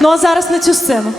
Ну а зараз на цю сцену.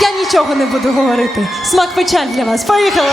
Я нічого не буду говорити. Смак печаль для вас. Поїхали!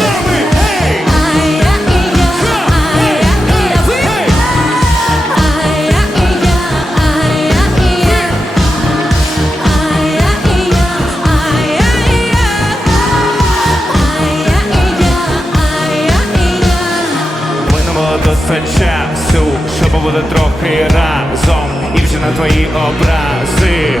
часу, що побуде трохи разом, і вже на твої образи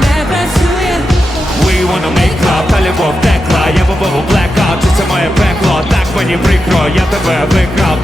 не працює. We wanna make up та любов текла, я побув блека, чи це моє пекло, так мені прикро, я тебе викрав.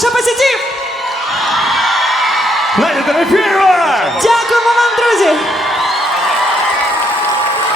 Прошу позитив! Надя Дорофєєва! Дякуємо вам, друзі!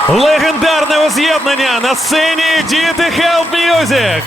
Легендарне воз'єднання на сцені діти Help Music!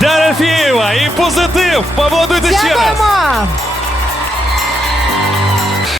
Дорофєєва і позитив! Поводуйте ще раз! Дякуємо!